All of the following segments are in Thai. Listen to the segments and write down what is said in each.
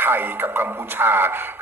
ไทยกับกัมพูชา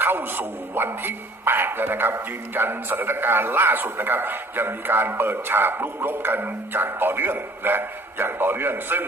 เข้าสู่วันที่ 8 แล้วนะครับ ยืนยันสถานการณ์ล่าสุดนะครับ ยังมีการเปิดฉากลุกรบกันอย่างต่อเนื่องนะอย่างต่อเนื่องซึ่ง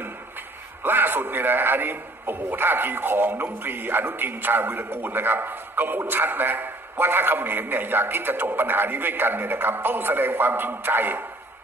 ล่าสุดเนี่ยนะอันนี้โอ้โหท่าทีของนุ้งตรีอนุทินชาญวิรกูลนะครับ ก็พูดชัดนะว่าถ้าคำเขมเนี่ยอยากที่จะจบปัญหานี้ด้วยกันเนี่ยนะครับ ต้องแสดงความจริงใจ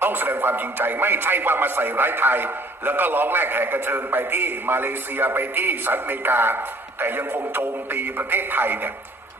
ต้องแสดงความจริงใจไม่ใช่ว่ามาใส่ร้ายไทย แล้วก็ร้องแรกแหกกระเชิงไปที่มาเลเซียไปที่สหรัฐอเมริกา แต่ยังคงโจมตีประเทศไทยเนี่ย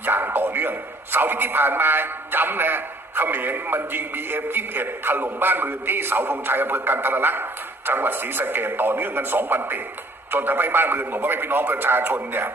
อย่างต่อเนื่อง เสาร์ที่ผ่านมาย้ำนะเขมรมันยิง BM21 ถล่มบ้านเรือนที่เสาธงชัยอำเภอกันทรลักษณ์จังหวัดศรีสะเกดต่อเนื่องกันสองวันติดจนทำให้บ้านเรือนของพ่อแม่พี่น้องประชาชนเนี่ย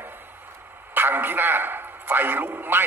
พังพินาศไฟลุกไหม้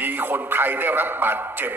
มีคนไทยได้รับบาดเจ็บ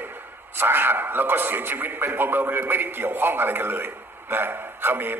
สาหัสแล้วก็เสียชีวิตเป็นพลเรือนไม่ได้เกี่ยวข้องอะไรกันเลยนะเขมร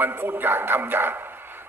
มันพูดอย่างทำอย่าง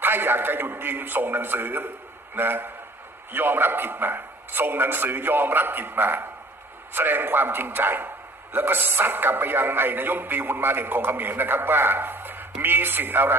ถ้าอยากจะหยุดยิงส่งหนังสือนะยอมรับผิดมาส่งหนังสือยอมรับผิดมา แสดงความจริงใจ แล้วก็ซัดกลับไปยังไอ้นายมตรีวุนมาเด็กของเขมรนะครับว่า มีสิทธิ์อะไร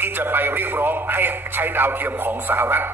ที่จะไปเรียกร้องให้ใช้ดาวเทียมของสหรัฐ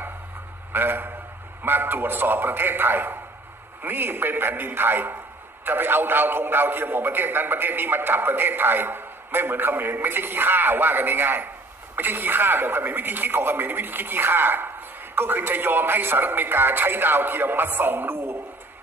นะมาตรวจสอบประเทศไทย นี่เป็นแผ่นดินไทย จะไปเอาดาวธงดาวเทียมของประเทศนั้นประเทศนี้มาจับประเทศไทย ไม่เหมือนเขมรไม่ใช่ขี้ข้าว่ากันง่ายๆไม่ใช่ขี้ข้าแบบเขมรวิธีคิดของเขมรนี่วิธีคิดขี้ข้าก็คือจะยอมให้สหรัฐอเมริกาใช้ดาวเทียมมาส่องดู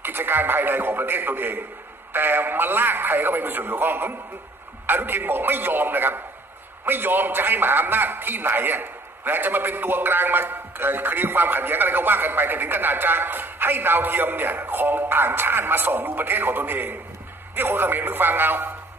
กิจการภายในของประเทศตนเอง แต่มาลากไทยเข้าไปมีส่วนเกี่ยวข้องอนุทินบอกไม่ยอมนะครับ ไม่ยอมจะให้มหาอำนาจที่ไหนนะจะมาเป็นตัวกลางมา เคลียร์ความขัดแย้งอะไรก็ว่ากันไปแต่ถึงขนาดจะให้ดาวเทียมเนี่ยของต่างชาติมาส่องดูประเทศของตนเอง นี่คนเขมรมึงฟังเอา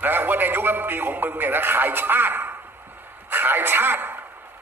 นะว่าในายกรัฐมนตรีของมึงเนี่ยนะขายชาติ ขายชาติ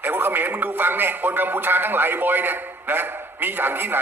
ไอ้คนเขมรมึงดูฟังเนี่ยคนกัมพูชาทั้งหลายบอยเนี่ยนะมีอย่างที่ไหน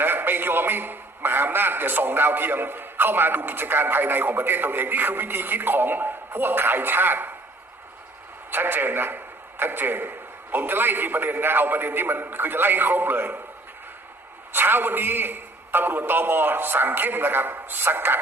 นะไปยอมให้มหาอำนาจเนี่ยส่องดาวเทียมเข้ามาดูกิจการภายในของประเทศตนเองนี่คือวิธีคิดของพวกขายชาติชัดเจนนะชัดเจน ผมจะไล่ทีประเด็นนะเอาประเด็นที่มันคือจะไล่ให้ครบเลย เช้าวันนี้ตำรวจตมสั่งเข้มนะครับ สกัด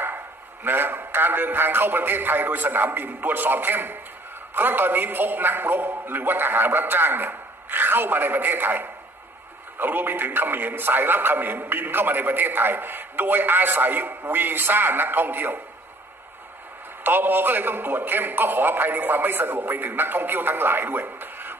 นะการเดินทางเข้าประเทศไทยโดยสนามบินตรวจสอบเข้ม เพราะตอนนี้พบนักรบหรือว่าทหารรับจ้างเนี่ยเข้ามาในประเทศไทยรวมไปถึงเขมรสายลับเขมรบินเข้ามาในประเทศไทย โดยอาศัยวีซ่านักท่องเที่ยวตมก็เลยต้องตรวจเข้มก็ขออภัยในความไม่สะดวกไปถึงนักท่องเที่ยวทั้งหลายด้วย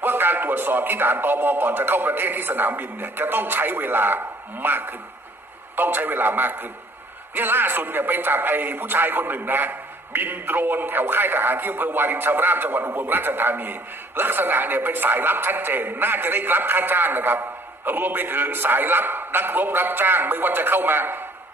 ว่าการตรวจสอบที่ด่านตมก่อนจะเข้าประเทศที่สนามบินเนี่ยจะต้องใช้เวลามากขึ้น ต้องใช้เวลามากขึ้นเนี่ยล่าสุดเนี่ยไปจับไอ้ผู้ชายคนหนึ่งนะ บินโดรนแถวค่ายทหารที่อำเภอวารินชำราบจังหวัดอุบลราชธานี ลักษณะเนี่ยเป็นสายลับชัดเจนน่าจะได้รับค่าจ้างนะครับรวมไปถึงสายลับนักรบรับจ้าง ไม่ว่าจะเข้ามา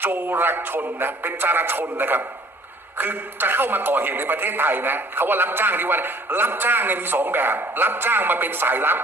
โจรชนนะเป็นจารชนนะครับ คือจะเข้ามาก่อเหตุในประเทศไทยนะเขาว่ารับจ้างที่ว่ารับจ้างเนี่ยมีสองแบบ รับจ้างมาเป็นสายลับ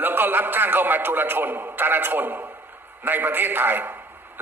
แล้วก็รับจ้างเข้ามาโจรชนจารชนในประเทศไทย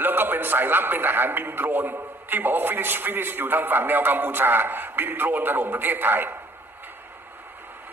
แล้วก็เป็นสายลับเป็นทหารบินโดรน ที่บอกว่าฟินิชฟินิชอยู่ทางฝั่งแนวกัมพูชา บินโดรนถล่มประเทศไทย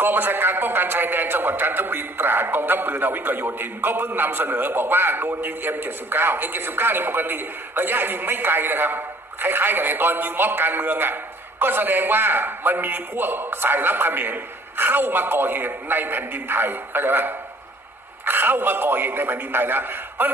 กองบัญชาการป้องกันชายแดนจังหวัดจันทบุรีตราดกองทัพเรือนาวิกโยธิน ก็เพิ่งนำเสนอบอกว่าโดนยิง M79 M79 ในปกติ ระยะยิงไม่ไกลนะครับ คล้ายๆ กับไอตอนยิงม็อบการเมืองอะก็แสดงว่ามันมีพวกสายลับเขมรเข้ามาก่อเหตุในแผ่นดินไทยเข้าใจไหมเข้ามาก่อเหตุในแผ่นดินไทยแล้ว เพราะ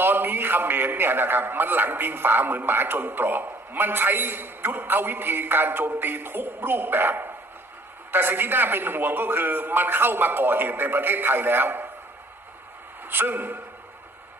ตอนนี้เขมรเนี่ยนะครับ มันหลังพิงฝาเหมือนหมาจนตรอกมันใช้ยุทธวิธีการโจมตีทุกรูปแบบ แต่สิ่งที่น่าเป็นห่วงก็คือมันเข้ามาก่อเหตุในประเทศไทยแล้ว ซึ่ง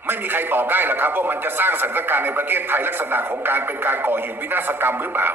ไม่มีใครตอบได้หรอกครับ ว่ามันจะสร้างสถานการณ์ในประเทศไทยลักษณะของการเป็นการก่อเหตุวินาศกรรมหรือเปล่า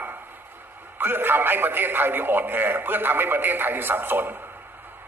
เพื่อทำให้ประเทศไทยอ่อนแอเพื่อทำให้ประเทศไทยสับสน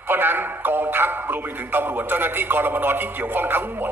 เพราะนั้นกองทัพรวมไปถึงตำรวจเจ้าหน้าที่กรมนที่เกี่ยวข้องทั้งหมด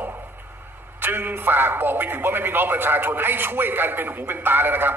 จึงฝากบอกไปถึงว่าแม่พี่น้องประชาชนให้ช่วยกันเป็นหูเป็นตาเลยนะครับ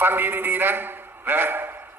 ฟังดีดีๆนะนะ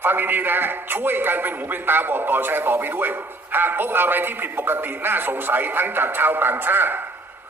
ฟังดีๆนะ ช่วยกันเป็นหูเป็นตาบอกต่อแชร์ต่อไปด้วย หากพบอะไรที่ผิดปกติน่าสงสัยทั้งจากชาวต่างชาติ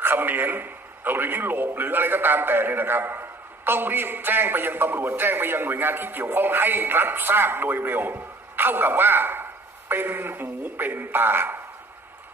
เขมรหรือยุโรปหรืออะไรก็ตามแต่เนี่ยนะครับ ต้องรีบแจ้งไปยังตำรวจแจ้งไปยังหน่วยงานที่เกี่ยวข้องให้รับทราบโดยเร็ว เท่ากับว่าเป็นหูเป็นตา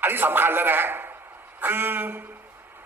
อันนี้สำคัญแล้วนะคือ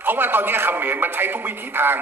เพราะว่าตอนนี้เขมรมันใช้ทุกวิถีทาง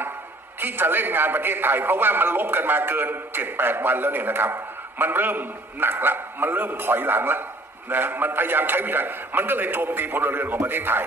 ที่จะเล่นงานประเทศไทย เพราะว่ามันลบกันมาเกินเจ็ดแปดวันแล้วเนี่ยนะครับ มันเริ่มหนักละมันเริ่มถอยหลังละนะมันพยายามใช้วิธีการมันก็เลยโจมตีพลเรือนของประเทศไทย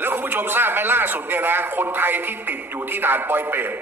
แล้วคุณผู้ชมทราบไหมล่าสุดเนี่ยนะ คนไทยที่ติดอยู่ที่ด่านปอยเปรต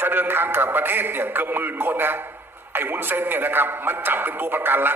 จะเดินทางกลับประเทศเนี่ยเกือบหมื่นคนนะไอ้วุ้นเส้นเนี่ยนะครับ มันจับเป็นตัวประกันละ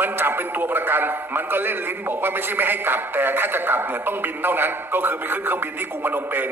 มันจับเป็นตัวประกัน มันก็เล่นลิ้นบอกว่าไม่ใช่ไม่ให้กลับ แต่ถ้าจะกลับเนี่ยต้องบินเท่านั้น ก็คือไปขึ้นเครื่องบินที่กรุงพนมเปญ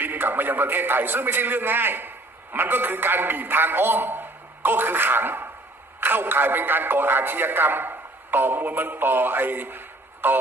บินกลับมายังประเทศไทย ซึ่งไม่ใช่เรื่องง่าย มันก็คือการบีบทางอ้อม ก็คือขัง เข้าข่ายเป็นการก่ออาชญากรรม ต่อมวลมันต่อไอ ต่อ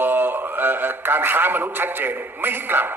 อการค้ามนุษย์ชัดเจนไม่ให้กลับ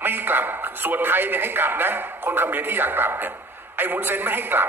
ไม่ให้กลับ ส่วนไทยเนี่ยให้กลับนะ คนเขมรที่อยากกลับเนี่ยไอ้มุนเซนไม่ให้กลับ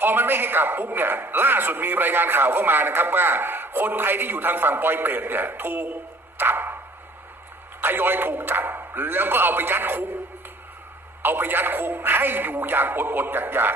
พอมันไม่ให้กลับปุ๊บเนี่ยล่าสุดมีรายงานข่าวเข้ามานะครับ ว่าคนไทยที่อยู่ทางฝั่งปอยเปรตเนี่ยถูกจับทยอยถูกจับแล้วก็เอาไปยัดคุก เอาไปยัดคุกให้อยู่อย่างอดอดๆอยากอยาก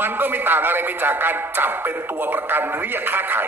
มันก็ไม่ต่างอะไรไปจากการจับเป็นตัวประกันเรียกค่าไถ่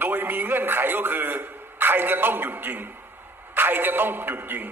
โดยมีเงื่อนไขก็คือไทยจะต้องหยุดยิง ไทยจะต้องหยุดยิง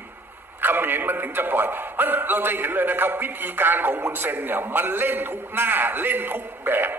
เขมรมันถึงจะปล่อยมันเราจะเห็นเลยนะครับ วิธีการของมุนเซนเนี่ยมันเล่นทุกหน้าเล่นทุกแบบ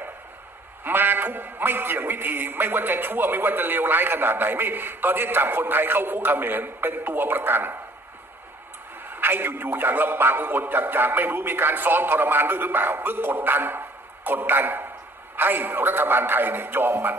มาทุกไม่เกี่ยงวิธี ไม่ว่าจะชั่วไม่ว่าจะเลวร้ายขนาดไหนไม่ ตอนนี้จับคนไทยเข้าคุกเขมรเป็นตัวประกัน ให้หยุดอยู่อย่างลำบากอดอยากอยากไม่รู้มีการซ้อมทรมานด้วยหรือเปล่า เพื่อกดดันกดดัน ให้รัฐบาลไทยเนี่ยยอมมัน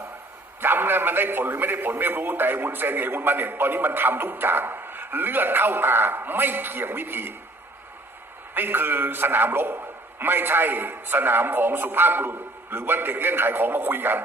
ย้ำนะมันได้ผลหรือไม่ได้ผลไม่รู้แต่วุนเซนไอ้วุนมันเนี่ยตอนนี้มันทำทุกอย่างเลือดเข้าตาไม่เกี่ยงวิธี นี่คือสนามรบไม่ใช่สนามของสุภาพบุรุษ หรือว่าเด็กเล่นขายของมาคุยกัน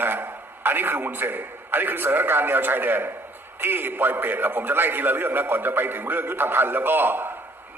นะอันนี้คือฮุนเซนอันนี้คือสถานการณ์แนวชายแดน ที่ปล่อยเป็ดผมจะไล่ทีละเรื่องนะก่อนจะไปถึงเรื่องยุทธภัณฑ์แล้วก็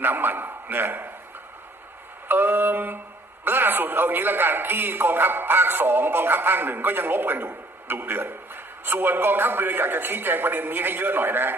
น้ำมันนะเอ่มล่าสุดเอางี้ละกันที่กองทัพภาคสองกองทัพภาคหนึ่งก็ยังลบกันอยู่ ดุเดือด ส่วนกองทัพเรืออยากจะชี้แจงประเด็นนี้ให้เยอะหน่อยนะ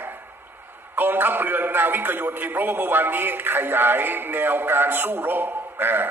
กองทัพเรือนาวิกโยธินเพราะว่าเมื่อวานนี้ขยายแนวการสู้รบออ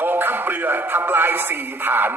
กองทัพเรือทำลายสี่ฐาน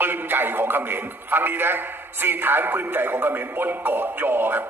ปืนใหญ่ของเขมรฟังดีนะสี่ฐานปืนใหญ่ของเขมรบนเกาะยอครับ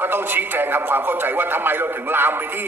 ก็ต้องชี้แจงทำความเข้าใจว่าทำไมเราถึงลามไปที่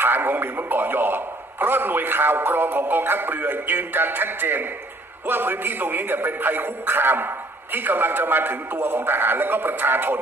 ฐานของเขมรบนเกาะยอ เพราะหน่วยข่าวกรองของกองทัพเรือยืนยันชัดเจน ว่าพื้นที่ตรงนี้เนี่ยเป็นภัยคุกคามที่กำลังจะมาถึงตัวของทหารและก็ประชาชน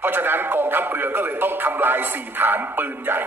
เพราะฉะนั้นกองทัพเรือก็เลยต้องทำลายสี่ฐานปืนใหญ่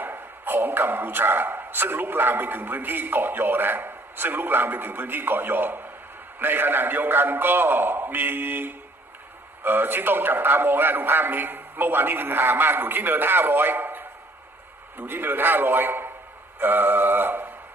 ของกัมพูชา ซึ่งลุกลามไปถึงพื้นที่เกาะยอนะซึ่งลุกลามไปถึงพื้นที่เกาะยอ ในขณะเดียวกันก็มีที่ต้องจับตามองนะดูภาพนี้ เมื่อวานนี้คือหามากอยู่ที่เนินห้าร้อยอยู่ที่เนินห้าร้อย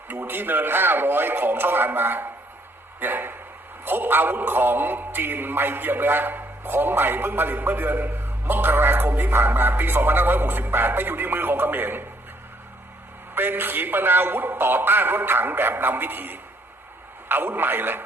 อยู่ที่เนินห้าร้อยของช่องอานมา พบอาวุธของจีนใหม่เอี่ยมเลยฮะของใหม่เพิ่งผลิตเมื่อเดือนมกราคมที่ผ่านมาปี 2568 ไปอยู่ในมือของเขมรเป็นขีปนาวุธต่อต้านรถถังแบบนำวิถีอาวุธใหม่เลย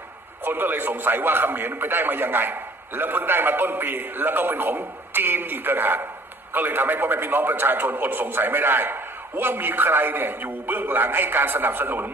คนก็เลยสงสัยว่าเขมรไปได้มายังไง แล้วเพิ่งได้มาต้นปี แล้วก็เป็นของจีนอีกต่างหากก็เลยทำให้พ่อแม่พี่น้องประชาชนอดสงสัยไม่ได้ ว่ามีใครเนี่ยอยู่เบื้องหลังให้การสนับสนุน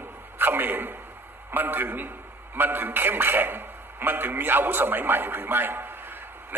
เขมรมันถึง มันถึงเข้มแข็ง มันถึงมีอาวุธสมัยใหม่หรือไม่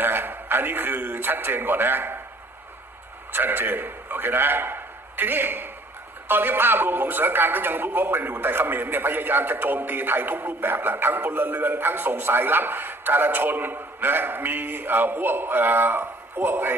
นะอันนี้คือชัดเจนก่อนนะ ชัดเจนโอเคนะ ทีนี้ตอนนี้ภาพรวมของเสถาการก็ยังรุกรบกันอยู่แต่เขมรเนี่ยพยายามจะโจมตีไทยทุกรูปแบบแหละทั้งพลเรือนทั้งส่งสายลับจารชนนะมีพวกพวกไอ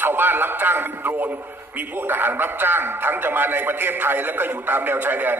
ชาวบ้านรับจ้างบินโดรนมีพวกทหารรับจ้าง ทั้งจะมาในประเทศไทยแล้วก็อยู่ตามแนวชายแดน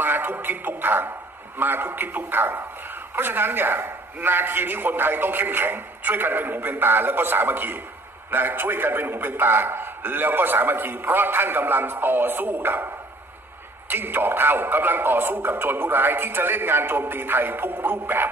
มาทุกทิศทุกทาง มาทุกทิศทุกทาง เพราะฉะนั้นเนี่ยนาทีนี้คนไทยต้องเข้มแข็ง ช่วยกันเป็นหูเป็นตาแล้วก็สามัคคีนะช่วยกันเป็นหูเป็นตา แล้วก็สามัคคีเพราะท่านกำลังต่อสู้กับจิ้งจอกเท่ากำลังต่อสู้กับโจรผู้ร้ายที่จะเล่นงานโจมตีไทยทุกรูปแบบ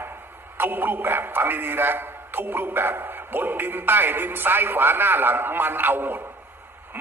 ทุกรูปแบบฟังดีๆนะ ทุกรูปแบบ บนดินใต้ดินซ้ายขวาหน้าหลัง มันเอาหมด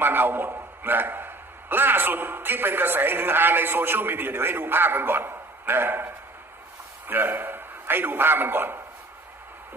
มันเอาหมดนะล่าสุดที่เป็นกระแสฮือฮาในโซเชียลมีเดียเดี๋ยวให้ดูภาพกันก่อน นะนะให้ดูภาพมันก่อน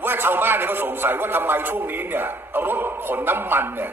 ว่าชาวบ้านเนี่ยเขาสงสัยว่าทำไมช่วงนี้เนี่ยรถขนน้ำมันเนี่ย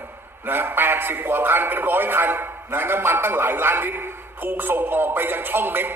นะแปดสิบกว่าคันเป็นร้อยคันนะน้ำมันตั้งหลายล้านลิตรถูกส่งออกไปยังช่องเม็ก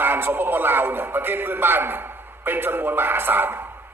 ด่านสปปลาวเนี่ยประเทศเพื่อนบ้านเนี่ยเป็นจำนวนมหาศาล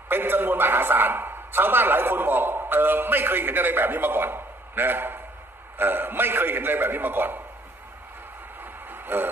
เป็นจำนวนมหาศาลชาวบ้านหลายคนบอกเออไม่เคยเห็นอะไรแบบนี้มาก่อนนะเออไม่เคยเห็นอะไรแบบนี้มาก่อนเออ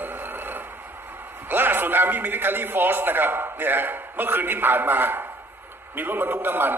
ล่าสุดอาร์มี่มิลิเ a อรี่ฟอร์สนะครับเนี่ยเมื่อคืนที่ผ่านมา มีรถบรรทุกน้ำมัน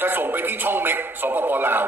จะส่งไปที่ช่องเม็กสปปลาว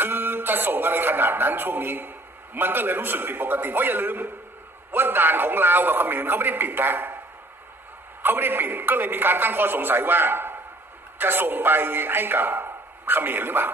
คือจะส่งอะไรขนาดนั้นช่วงนี้ มันก็เลยรู้สึกผิดปกติ เพราะอย่าลืม ว่าด่านของลาวกับเขมรเขาไม่ได้ปิดนะเขาไม่ได้ปิดก็เลยมีการตั้งข้อสงสัยว่า จะส่งไปให้กับเขมรหรือเปล่า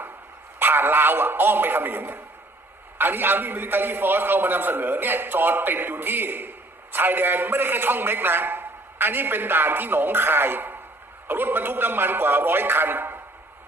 ผ่านลาวอะอ้อมไปเขมรเนี่ย อันนี้อาร์มี่มิลิเตอรี่ฟอร์สเขามานำเสนอเนี่ยจอดติดอยู่ที่ชายแดนไม่ได้แค่ช่องเม็กนะ อันนี้เป็นด่านที่หนองคาย รถบรรทุกน้ำมันกว่าร้อยคัน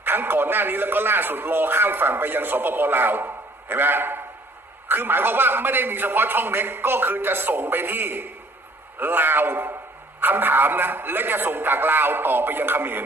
ทั้งก่อนหน้านี้แล้วก็ล่าสุดรอข้ามฝั่งไปยังสปปลาวเห็นไหมคือหมายความว่าไม่ได้มีเฉพาะช่องเม็กก็คือจะส่งไปที่ลาวคำถามนะ และจะส่งจากลาวต่อไปยังเขมร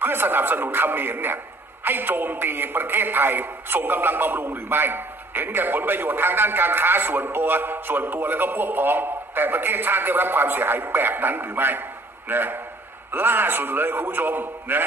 เพื่อสนับสนุนเขมรเนี่ยให้โจมตีประเทศไทยส่งกำลังบำรุงหรือไม่ เห็นแก่ผลประโยชน์ทางด้านการค้าส่วนตัวส่วนตัวแล้วก็พวกพ้อง แต่ประเทศชาติได้รับความเสียหายแบบนั้นหรือไม่นะล่าสุดเลยคุณผู้ชมนะ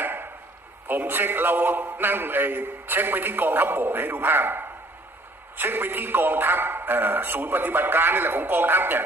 ผมเช็คเรานั่งไอเช็คไปที่กองทัพบกให้ดูภาพ เช็คไปที่กองทัพศูนย์ปฏิบัติการนี่แหละของกองทัพเนี่ย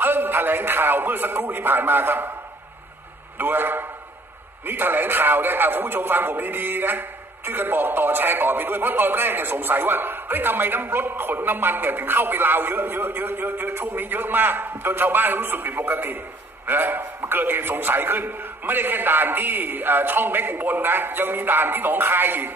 เพิ่งแถลงข่าวเมื่อสักครู่ที่ผ่านมาครับดูนะนี่แถลงข่าวนะคุณผู้ชมฟังผมดีๆนะ ช่วยกันบอกต่อแชร์ต่อไปด้วยเพราะตอนแรกเนี่ยสงสัยว่าเฮ้ยทำไมน้ำรถขนน้ำมันเนี่ยถึงเข้าไปลาวเยอะเยอะเยอะเยอะเยอะช่วงนี้เยอะมาก จนชาวบ้านรู้สึกผิดปกตินะเกิดเหตุสงสัยขึ้น ไม่ได้แค่ด่านที่ช่องเม็กอุบลนะ ยังมีด่านที่หนองคายอีก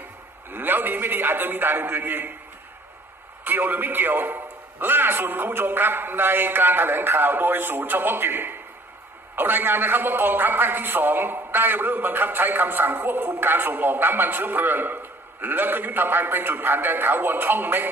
แล้วดีไม่ดีอาจจะมีด่านอื่นอีก เกี่ยวหรือไม่เกี่ยว ล่าสุดคุณผู้ชมครับในการแถลงข่าวโดยศูนย์เฉพาะกิจ รายงานนะครับว่ากองทัพภาคที่สองได้เริ่มบังคับใช้คำสั่งควบคุมการส่งออกน้ำมันเชื้อเพลิง และก็ยุทธภัณฑ์เป็นจุดผ่านแดนถาวรช่องเม็ก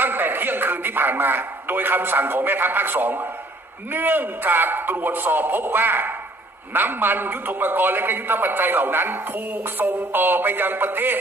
ตั้งแต่เที่ยงคืนที่ผ่านมา โดยคำสั่งของแม่ทัพภาคสองเนื่องจากตรวจสอบพบว่า น้ำมันยุทธปกรณ์และก็ยุทธปัจจัยเหล่านั้นถูกส่งต่อไปยังประเทศ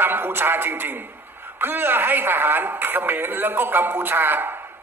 กัมพูชาจริง ๆ เพื่อให้ทหารเขมรแล้วก็กัมพูชา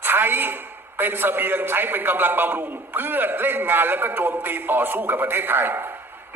ใช้ เป็นเสบียงใช้เป็นกำลังบำรุง เพื่อเล่นงานแล้วก็โจมตีต่อสู้กับประเทศไทย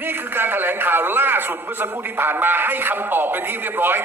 นี่คือการแถลงข่าวล่าสุดเมื่อสักครู่ที่ผ่านมาให้คำตอบเป็นที่เรียบร้อย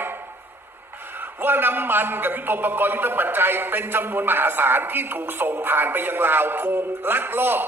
ว่าน้ำมันกับยุทโธปกรณ์ยุทธปัจจัย เป็นจำนวนมหาศาลที่ถูกส่งผ่านไปยังลาวถูกลักลอบ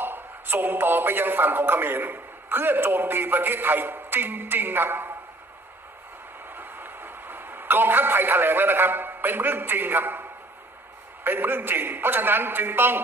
ส่งต่อไปยังฝั่งของเขมร เพื่อโจมตีประเทศไทยจริงๆครับกองทัพไทยแถลงแล้วนะครับ เป็นเรื่องจริงครับ เป็นเรื่องจริง เพราะฉะนั้นจึงต้อง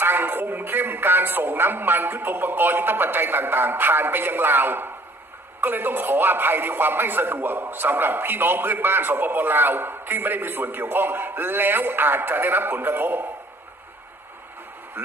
สั่งคุมเข้มการส่งน้ำมันยุทโธปกรณ์ยุทธปัจจัยต่างๆ ผ่านไปยังลาว ก็เลยต้องขออภัยในความไม่สะดวกสำหรับพี่น้องเพื่อนบ้านสปปลาวที่ไม่ได้มีส่วนเกี่ยวข้อง แล้วอาจจะได้รับผลกระทบ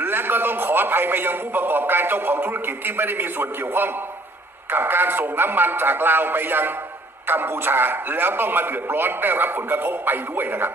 และก็ต้องขออภัยไปยังผู้ประกอบการเจ้าของธุรกิจที่ไม่ได้มีส่วนเกี่ยวข้อง กับการส่งน้ำมันจากลาวไปยังกัมพูชาแล้วต้องมาเดือดร้อนได้รับผลกระทบไปด้วยนะครับ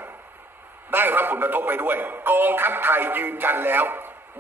ได้รับผลกระทบไปด้วย กองทัพไทยยืนยันแล้ว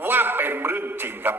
ว่าเป็นเรื่องจริงครับ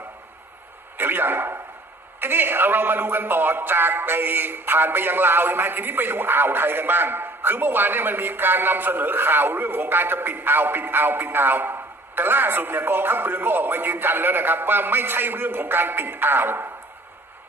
เห็นหรือยังทีนี้เรามาดูกันต่อจากในผ่านไปยังลาวใช่ไหมทีนี้ไปดูอ่าวไทยกันบ้าง คือเมื่อวานเนี่ยมันมีการนำเสนอข่าวเรื่องของการจะปิดอ่าวปิดอ่าวปิดอ่าวแต่ล่าสุดเนี่ยกองทัพเรือก็ออกมายืนยันแล้วนะครับ ว่าไม่ใช่เรื่องของการปิดอ่าว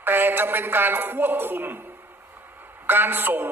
แต่จะเป็นการควบคุม การส่ง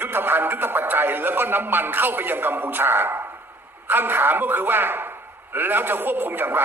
ยุทธภัณฑ์ยุทธปัจจัย แล้วก็น้ำมันเข้าไปยังกัมพูชา คำถามก็คือว่า แล้วจะควบคุมอย่างไร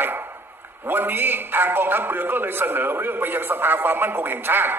วันนี้ทางกองทัพเรือก็เลยเสนอเรื่องไปยังสภาความมั่นคงแห่งชาติ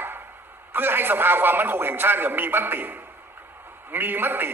เพื่อให้สภาความมั่นคงแห่งชาติเนี่ยมีมติ มีมติ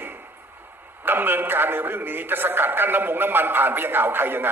ดำเนินการในเรื่องนี้จะสกัดกั้นน้ำมงน้ำมันผ่านไปยังอ่าวไทยยังไง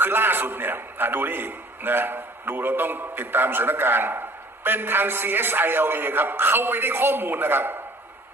คือล่าสุดเนี่ยดูนี่นะดูเราต้องติดตามสถานการณ์ เป็นทาง CSILA ครับเขาไปได้ข้อมูลนะครับ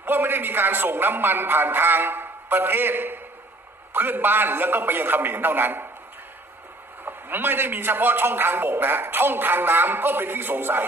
ว่าไม่ได้มีการส่งน้ำมันผ่านทางประเทศ เพื่อนบ้านแล้วก็ไปยังเขมรเท่านั้น ไม่ได้มีเฉพาะช่องทางบกนะ ช่องทางน้ำก็เป็นที่สงสัย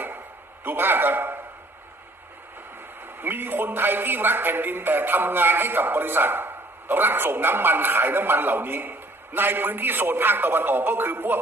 ดูภาพครับ มีคนไทยที่รักแผ่นดินแต่ทำงานให้กับบริษัท รับส่งน้ำมันขายน้ำมันเหล่านี้ ในพื้นที่โซนภาคตะวันออกก็คือพวก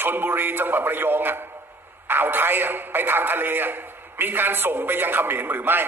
ชนบุรีจังหวัดระยองอะอ่าวไทยอะไปทางทะเลอะมีการส่งไปยังเขมรหรือไม่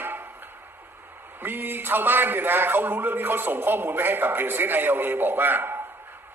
มีชาวบ้านเนี่ยนะเขารู้เรื่องนี้เขาส่งข้อมูลไปให้กับเพจเซนไอเอลเอบอกว่า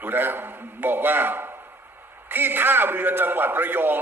ดูนะ บอกว่า ที่ท่าเรือจังหวัดระยอง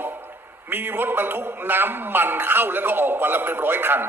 มีรถบรรทุกน้ำมันเข้าแล้วก็ออกวันละเป็นร้อยคัน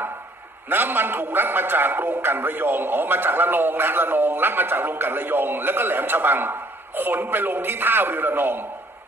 น้ำมันถูกรับมาจากโรงกลันระยองอ๋อมาจากระนองนะระนองรับมาจากโรงกลันระยอง แล้วก็แหลมฉบัง ขนไปลงที่ท่าเรือระนอง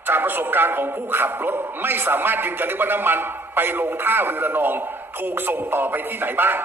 จากประสบการณ์ของผู้ขับรถไม่สามารถยืนยันได้ว่าน้ำมันไปลงท่าเรือระนอง ถูกส่งต่อไปที่ไหนบ้าง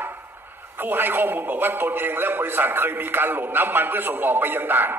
ผู้ให้ข้อมูลบอกว่าตนเองและบริษัทเคยมีการโหลดน้ำมันเพื่อส่งออกไปยังด่าน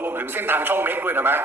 รวมถึงเส้นทางช่องเม็กด้วยนะมะ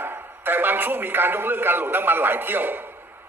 แต่บางช่วงมีการยกเลิกการโหลดน้ำมันหลายเที่ยว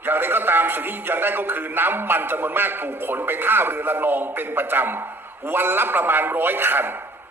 อย่างไรก็ตามสิ่งที่ยืนยันได้ก็คือน้ำมันจำนวนมากถูกขนไปท่าเรือละนองเป็นประจำวันละประมาณร้อยคัน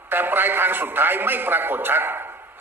แต่ปลายทางสุดท้ายไม่ปรากฏชัด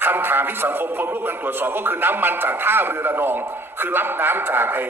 คำถามที่สังคมควรร่วมกันตรวจสอบก็คือน้ำมันจากท่าเรือระนอง คือรับน้ำจากไอ้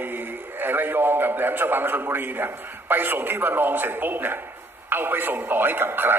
ไอ้ระยองกับแหลมฉบังชลบุรีเนี่ยไปส่งที่ระนองเสร็จปุ๊บเนี่ย เอาไปส่งต่อให้กับใคร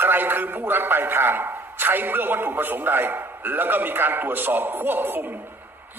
ใครคือผู้รับปลายทาง ใช้เพื่อวัตถุประสงค์ใด แล้วก็มีการตรวจสอบควบคุม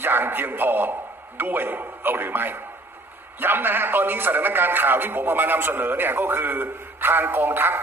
อย่างเพียงพอด้วยเอาหรือไม่ ย้ำนะฮะตอนนี้สถานการณ์ข่าวที่ผมเอามานำเสนอเนี่ยก็คือทางกองทัพ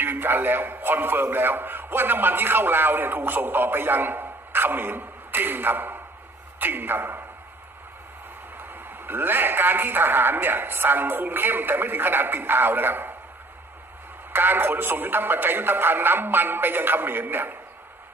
ยืนยันแล้วคอนเฟิร์มแล้ว ว่าน้ำมันที่เข้าลาวเนี่ยถูกส่งต่อไปยังเขมรจริงครับ จริงครับ และการที่ทหารเนี่ยสั่งคุมเข้มแต่ไม่ถึงขนาดปิดอ่าวนะครับ การขนส่งยุทธปัจจัยยุทธภัณฑ์น้ำมันไปยังเขมรเนี่ย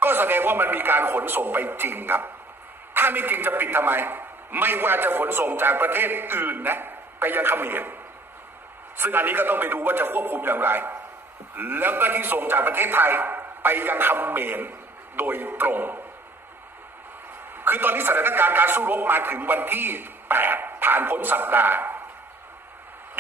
ก็แสดงว่ามันมีการขนส่งไปจริงครับ ถ้าไม่จริงจะปิดทำไม ไม่ว่าจะขนส่งจากประเทศอื่นนะ ไปยังเขมรซึ่งอันนี้ก็ต้องไปดูว่าจะควบคุมอย่างไร แล้วก็ที่ส่งจากประเทศไทยไปยังเขมรโดยตรง คือตอนนี้สถานการณ์การสู้รบมาถึงวันที่ 8 ผ่านพ้นสัปดาห์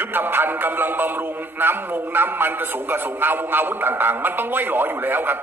ยุทธภัณฑ์กำลังบำรุง น้ำมงน้ำมันกระสุนกระสุนอาวงอาวุธต่าง ๆ มันต้องไล่หลออยู่แล้วครับ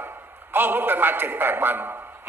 พราะรบกันมา7-8วัน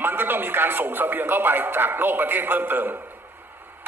มันก็ต้องมีการส่งเสบียงเข้าไปจากนอกประเทศเพิ่มเติม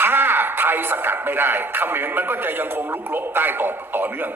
ถ้าไทยสกัดไม่ได้เขมรมันก็จะยังคงลุกลบได้ต่อต่อเนื่อง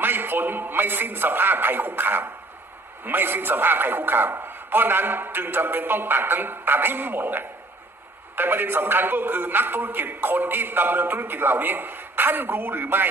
ไม่พ้นไม่สิ้นสภาพภัยคุกคาม ไม่สิ้นสภาพภัยคุกคาม เพราะนั้นจึงจำเป็นต้องตัดทั้งตัดให้หมดนะแต่ประเด็นสำคัญก็คือนักธุรกิจคนที่ดำเนินธุรกิจเหล่านี้ ท่านรู้หรือไม่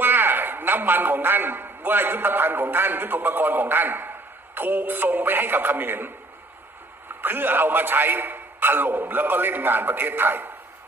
ว่าน้ำมันของท่านว่ายุทธภัณฑ์ของท่าน ยุทธปกรณ์ของท่าน ถูกส่งไปให้กับเขมร เพื่อเอามาใช้ถล่มแล้วก็เล่นงานประเทศไทย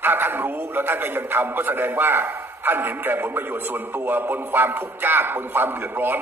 ถ้าท่านรู้แล้วท่านก็ยังทำก็แสดงว่าท่านเห็นแก่ผลประโยชน์ส่วนตัวบนความทุกข์ยากบนความเดือดร้อน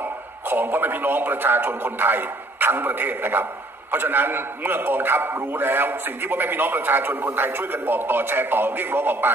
ของพ่อแม่พี่น้องประชาชนคนไทยทั้งประเทศนะครับ เพราะฉะนั้นเมื่อกองทัพรู้แล้วสิ่งที่พ่อแม่พี่น้องประชาชนคนไทยช่วยกันบอกต่อแชร์ต่อเรียกร้องออกไป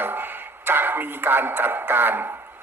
จะมีการจัดการ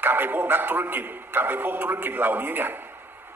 กับไอ้พวกนักธุรกิจกับไอ้พวกธุรกิจเหล่านี้เนี่ย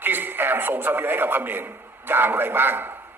ที่แอบส่งเสบียงให้กับเขมรอย่างไรบ้าง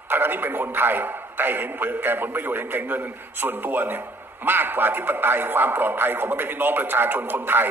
ทั้งที่เป็นคนไทยแต่เห็นผลแก่ผลประโยชน์เห็นแก่เงินส่วนตัวเนี่ยมากกว่าที่ปไตยความปลอดภัยของพ่อแม่พี่น้องประชาชนคนไทย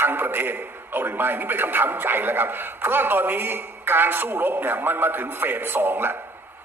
ทั้งประเทศเอาหรือไม่นี่เป็นคำถามใหญ่แล้วครับ เพราะตอนนี้การสู้รบเนี่ยมันมาถึงเฟสสองแล้ว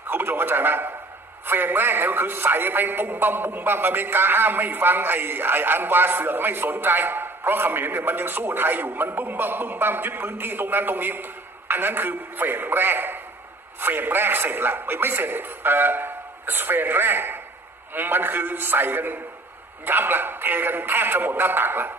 คุณผู้ชมเข้าใจไหมเฟสแรกเนี่ยก็คือใส่ไปปุ้มบั้มปุ้มบั้มอเมริกาห้ามไม่ฟังไอ้ไอ้อันวาเสือกไม่สนใจ เพราะเขมรเนี่ยมันยังสู้ไทยอยู่มันบุ้มบั้มบุ้มบั้มยึดพื้นที่ตรงนั้นตรงนี้ อันนั้นคือเฟสแรก เฟสแรกเสร็จละไม่เสร็จเออเฟสแรก มันคือใส่กันยับละเทกันแทบจะหมดหน้าตักละ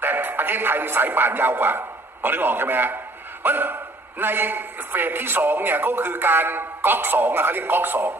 แต่ประเทศไทยนี่สายป่านยาวกว่าพอนึกออกใช่ไหมฮะเพราะในเฟสที่สองเนี่ยก็คือการก๊อกสองอะเขาเรียกก๊อกสอง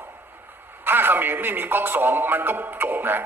ถ้าเขมรไม่มีก๊อกสองมันก็จบนะ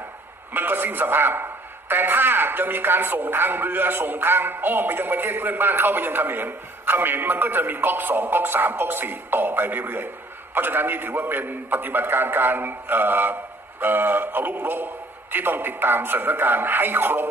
มันก็สิ้นสภาพ แต่ถ้าจะมีการส่งทางเรือส่งทางอ้อมไปยังประเทศเพื่อนบ้านเข้าไปยังเขมรเขมรมันก็จะมีก๊อกสองก๊อกสามก๊อกสี่ต่อไปเรื่อยๆ เพราะฉะนั้นนี่ถือว่าเป็นปฏิบัติการการเอ่อเอ่อเอารุกรบที่ต้องติดตามสถานการณ์ให้ครบ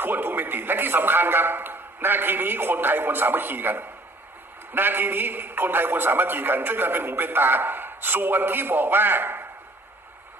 ทั่วทุกมิติ และที่สำคัญครับ หน้าทีนี้คนไทยควรสามัคคีกัน หน้าทีนี้คนไทยควรสามัคคีกันช่วยกันเป็นหูเป็นตา ส่วนที่บอกว่า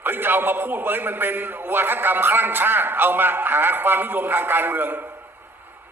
เฮ้ยจะเอามาพูดว่าเฮ้ยมันเป็นวัฒกรรมคลั่งชาติ เอามาหาความนิยมทางการเมือง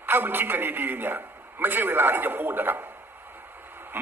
ถ้ามึงคิดกันดีๆเนี่ย ไม่ใช่เวลาที่จะพูดนะครับ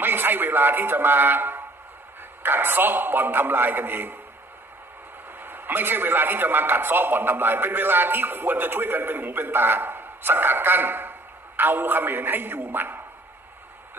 ไม่ใช่เวลาที่จะมากัดซาะบ่อนทำลายกันเอง ไม่ใช่เวลาที่จะมากัดซาะบ่อนทำลาย เป็นเวลาที่ควรจะช่วยกันเป็นหูเป็นตา สกัดกั้น เอาเขมรให้อยู่หมัด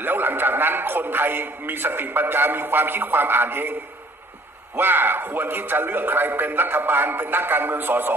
แล้วหลังจากนั้นคนไทยมีสติปัญญามีความคิดความอ่านเอง ว่าควรที่จะเลือกใครเป็นรัฐบาลเป็นนักการเมืองสส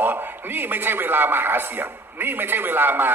นี่ไม่ใช่เวลามาหาเสียง นี่ไม่ใช่เวลามา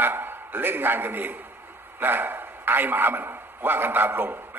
เล่นงานกันเองนะอายหมามันว่ากันตามลง